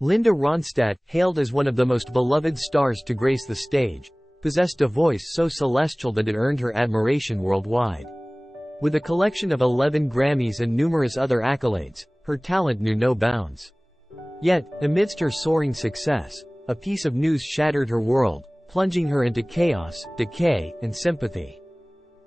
Linda Ronstadt, hailed as one of the most beloved stars to grace the stage, possessed a voice so celestial that it earned her admiration worldwide. With a collection of 11 Grammys and numerous other accolades, her talent knew no bounds. Yet, amidst her soaring success, a piece of news shattered her world, plunging her into chaos, decay, and sympathy.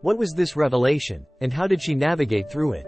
What was this revelation, and how did she navigate through it?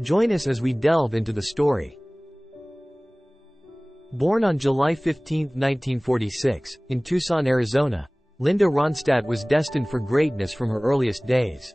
Join us as we delve into the story. Born on July 15, 1946, in Tucson, Arizona, Linda Ronstadt was destined for greatness from her earliest days.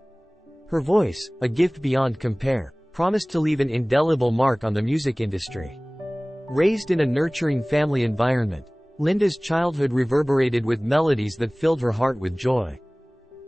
Her voice, a gift beyond compare, promised to leave an indelible mark on the music industry. Raised in a nurturing family environment, Linda's childhood reverberated with melodies that filled her heart with joy.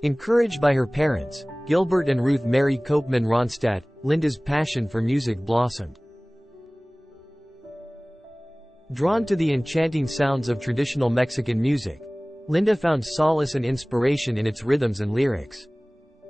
Encouraged by her parents, Gilbert and Ruth Mary Copeman Ronstadt, Linda's passion for music blossomed. Drawn to the enchanting sounds of traditional Mexican music, Linda found solace and inspiration in its rhythms and lyrics.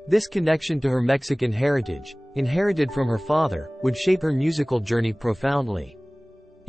This connection to her Mexican heritage, inherited from her father, would shape her musical journey profoundly.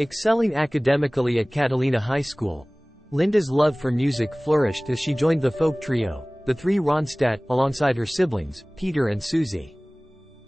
Excelling academically at Catalina High School, Linda's love for music flourished as she joined the folk trio, the three Ronstadt, alongside her siblings, Peter and Susie.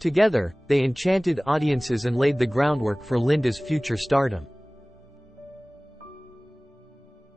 Together, they enchanted audiences and laid the groundwork for Linda's future stardom.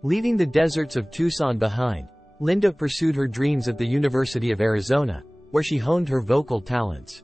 Leaving the deserts of Tucson behind, Linda pursued her dreams at the University of Arizona, where she honed her vocal talents.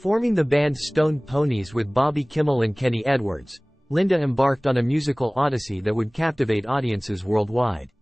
Forming the band Stone Poneys with Bobby Kimmel and Kenny Edwards, Linda embarked on a musical odyssey that would captivate audiences worldwide.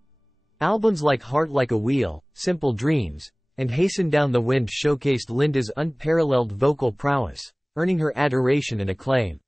Albums like Heart Like a Wheel, Simple Dreams, and Hasten Down the Wind showcased Linda's unparalleled vocal prowess, earning her adoration and acclaim.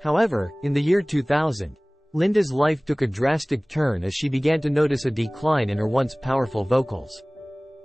However, in the year 2000, Linda's life took a drastic turn as she began to notice a decline in her once powerful vocals.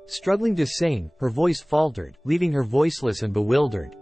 Struggling to sing, her voice faltered, leaving her voiceless and bewildered.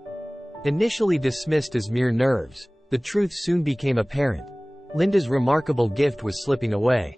Initially dismissed as mere nerves, the truth soon became apparent. Linda's remarkable gift was slipping away.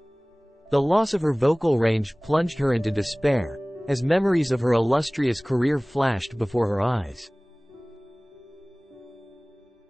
The loss of her vocal range plunged her into despair, as memories of her illustrious career flashed before her eyes.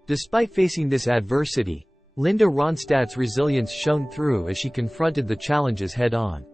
Despite facing this adversity, Linda Ronstadt's resilience shone through as she confronted the challenges head-on.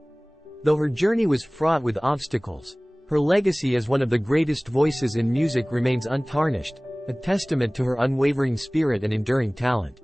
Though her journey was fraught with obstacles, her legacy as one of the greatest voices in music remains untarnished, a testament to her unwavering spirit and enduring talent.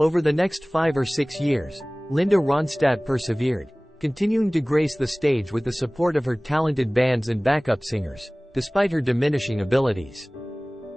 Over the next five or six years, Linda Ronstadt persevered, continuing to grace the stage with the support of her talented bands and backup singers, despite her diminishing abilities.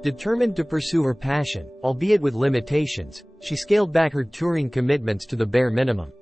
Determined to pursue her passion, albeit with limitations, she scaled back her touring commitments to the bare minimum.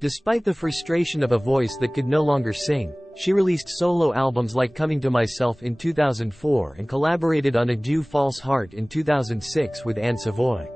Despite the frustration of a voice that could no longer sing, she released solo albums like Coming to Myself in 2004 and collaborated on *A Adieu False Heart in 2006 with Ann Savoy.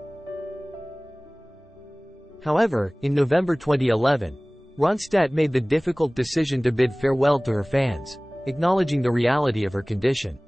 However, in November 2011, Ronstadt made the difficult decision to bid farewell to her fans, acknowledging the reality of her condition.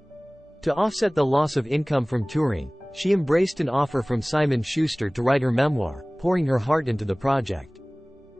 To offset the loss of income from touring, she embraced an offer from Simon Schuster to write her memoir, pouring her heart into the project.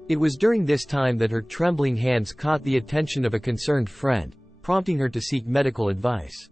It was during this time that her trembling hands caught the attention of a concerned friend, prompting her to seek medical advice.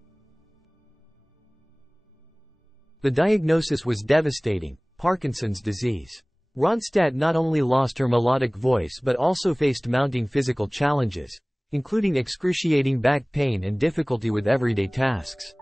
The diagnosis was devastating, Parkinson's disease. Ronstadt not only lost her melodic voice but also faced mounting physical challenges, including excruciating back pain and difficulty with everyday tasks.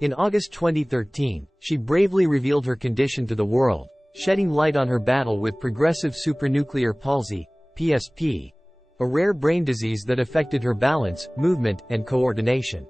In August 2013, she bravely revealed her condition to the world, shedding light on her battle with progressive supranuclear palsy, PSP, a rare brain disease that affected her balance, movement, and coordination.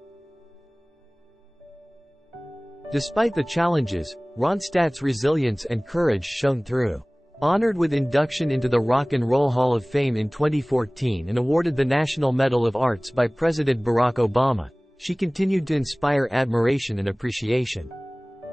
Despite the challenges, Ronstadt's resilience and courage shone through. Honored with induction into the Rock and Roll Hall of Fame in 2014 and awarded the National Medal of Arts by President Barack Obama, she continued to inspire admiration and appreciation.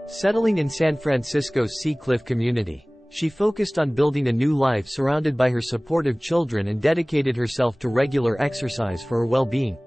Settling in San Francisco's Sea Cliff community, she focused on building a new life surrounded by her supportive children and dedicated herself to regular exercise for her well-being.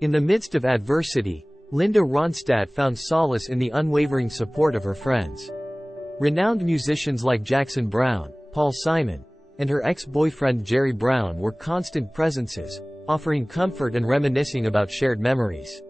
In the midst of adversity, Linda Ronstadt found solace in the unwavering support of her friends. Renowned musicians like Jackson Browne, Paul Simon, and her ex-boyfriend Jerry Brown were constant presences, offering comfort and reminiscing about shared memories.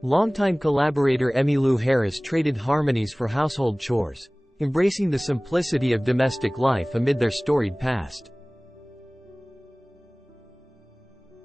Longtime collaborator Emmylou Harris traded harmonies for household chores, embracing the simplicity of domestic life amid their storied past.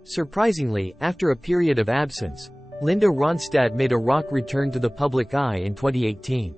Surprisingly, after a period of absence, Linda Ronstadt made a rock return to the public eye in 2018.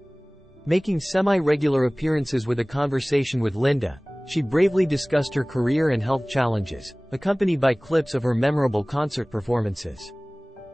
Making semi-regular appearances with a conversation with Linda, she bravely discussed her career and health challenges, accompanied by clips of her memorable concert performances.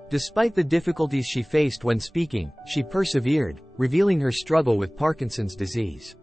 Despite the difficulties she faced when speaking, she persevered, revealing her struggle with Parkinson's disease.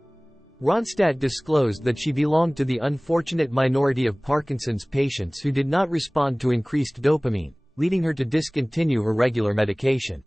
Ronstadt disclosed that she belonged to the unfortunate minority of Parkinson's patients who did not respond to increased dopamine, leading her to discontinue her regular medication.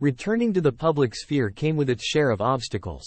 Returning to the public sphere came with its share of obstacles.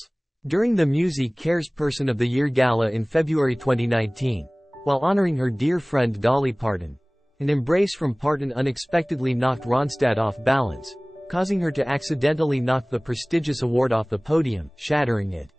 During the MusiCares Person of the Year Gala in February 2019, while honoring her dear friend Dolly Parton, an embrace from Parton unexpectedly knocked Ronstadt off balance, causing her to accidentally knock the prestigious award off the podium, shattering it.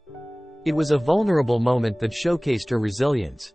It was a vulnerable moment that showcased her resilience.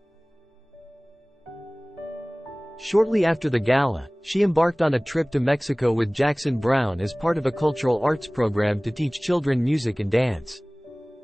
Shortly after the gala, she embarked on a trip to Mexico with Jackson Browne as part of a cultural arts program to teach children music and dance.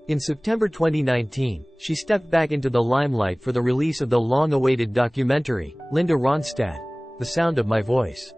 In September 2019, she stepped back into the limelight for the release of the long-awaited documentary, Linda Ronstadt, The Sound of My Voice.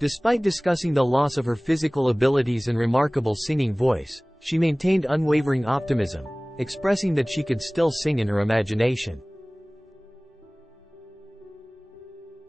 Despite discussing the loss of her physical abilities and remarkable singing voice, she maintained unwavering optimism, expressing that she could still sing in her imagination.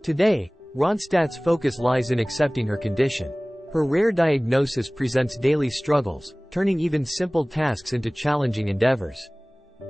Today, Ronstadt's focus lies in accepting her condition. Her rare diagnosis presents daily struggles, turning even simple tasks into challenging endeavors.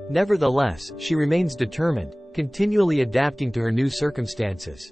Nevertheless, she remains determined, continually adapting to her new circumstances.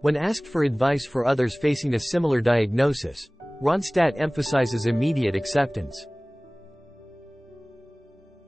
When asked for advice for others facing a similar diagnosis, Ronstadt emphasizes immediate acceptance.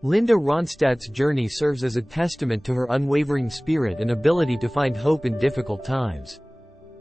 Linda Ronstadt's journey serves as a testament to her unwavering spirit and ability to find hope in difficult times.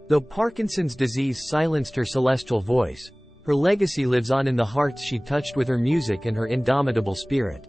Though Parkinson's disease silenced her celestial voice, her legacy lives on in the hearts she touched with her music and her indomitable spirit.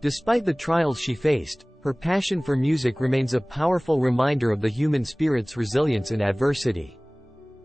Despite the trials she faced, her passion for music remains a powerful reminder of the human spirit's resilience in adversity.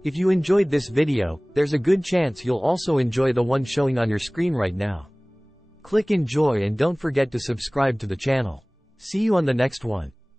If you enjoyed this video, there's a good chance you'll also enjoy the one showing on your screen right now. Click enjoy and don't forget to subscribe to the channel. See you on the next one.